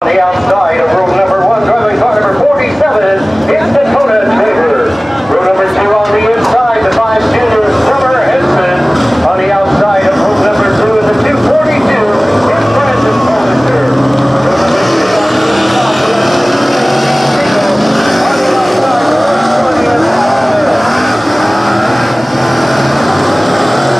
The outside of room number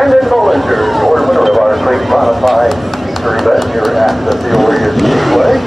Brandon Bollinger, your winner of our Creek Modified Feature event here at the Peoria Speedway.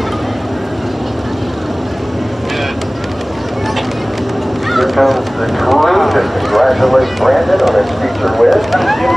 Here comes the crew to congratulate Brandon on his feature win.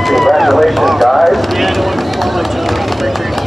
Congratulations, guys. Yeah, I don't want to other. I'm it's-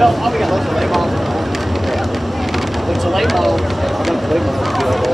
Well, we got lots of late models. Lots of late models.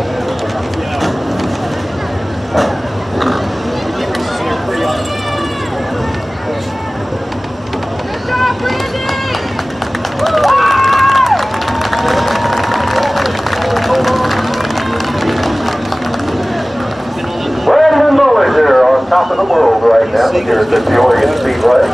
World here at the Peoria Speedway.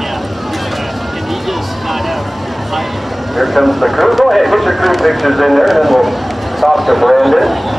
Yeah. And he just, I know. I, Here comes the crew. Go ahead, get your crew pictures in there, and then we'll talk to Brandon.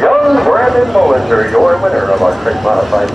Young Brandon Bollinger, your winner of Well,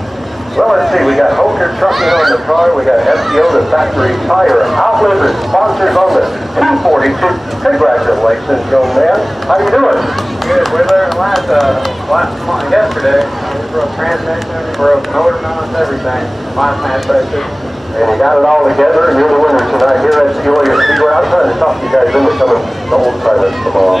let's see, we got Hoker Trucking on the car, we got the factory tire on the 242. Congratulations, young man. How you doing? Good. We learned last, uh, last yesterday. We broke transmission, broke motor mounts, everything. Last. And you got it all together, and you're the winner tonight here at Peoria Speedway. I'm trying to talk to you guys into coming to Old Timers tomorrow.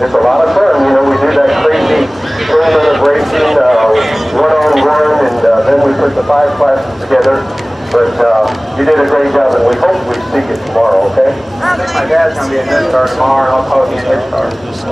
It's a lot of fun, you know, we do that crazy tournament of racing, uh, one-on-one, and uh, then we put the five classes together. But uh, you did a great job, and we hope we see you tomorrow, okay? I think my dad's gonna be in his car tomorrow, and I'll probably be in his car.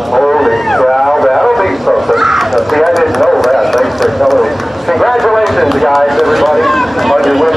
Holy cow, that'll be something. Now, see, I didn't know that. Thanks for telling me. Congratulations, guys, everybody, on your win